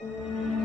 Ah,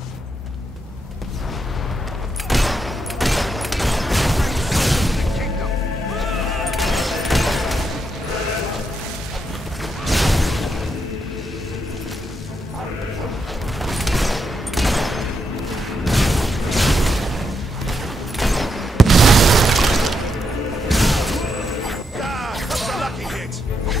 hit.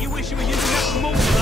You wish you were using that more,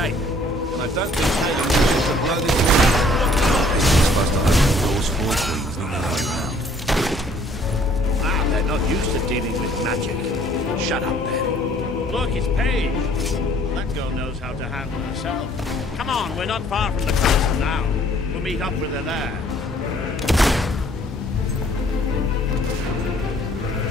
Gate. And I don't think Taylor wishes to blow this supposed to open doors for queens, not the way round. Ah, they're not used to dealing with magic. Shut up, then. Look, it's Page. That girl knows how to handle herself. Come on, we're not far from the castle now. We'll meet up with her there.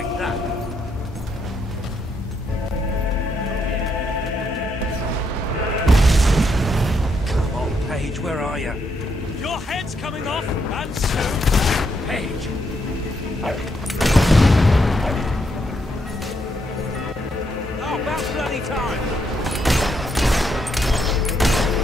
Like that. Come on, Page, where are you? Your head's coming off, and soon. Page. Oh, about bloody time.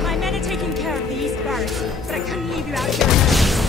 My men are taking care of the East Barracks, but I couldn't leave you out here alone.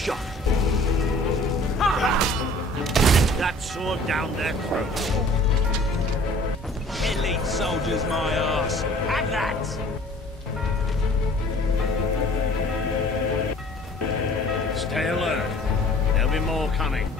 Shot. That sword down their throats. Elite soldiers, my ass. Have that! Stay alert. There'll be more coming.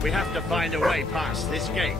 We have to find a way past this gate.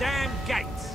Damn gates.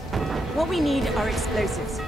What we need are explosives,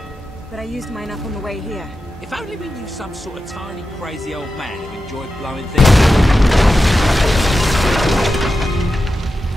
but I used mine up on the way here. If only we knew some sort of tiny, crazy old man who enjoyed blowing things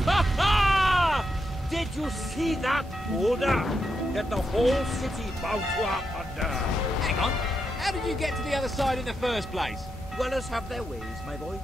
Ha ha! Did you see that order? that the whole city bowed to up under? Hang on. How did you get to the other side in the first place? Dwellers have their ways, my boy.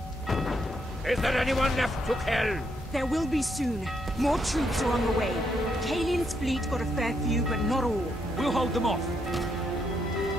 Is there anyone left to kill? There will be soon. More troops are on the way. Kalin's fleet got a fair few, but not all. We'll hold them off.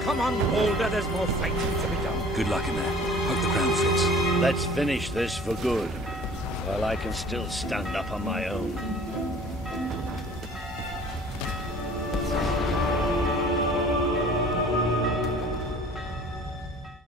Come on, Boulder, there's more fighting to be done. Good luck in there. Hope the crown fits. Let's finish this for good, while I can still stand up on my own.